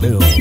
do.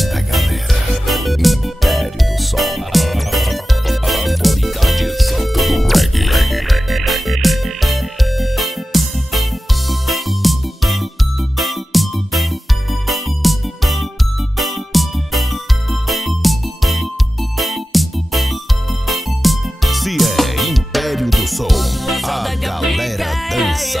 saudade a galera dança.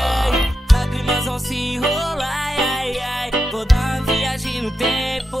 Lágrimas vão se enrolar, ai, ai. Vou dar uma viagem no tempo,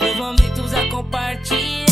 os momentos a compartilhar.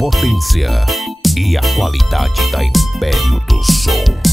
Potência e a qualidade da Império do Som.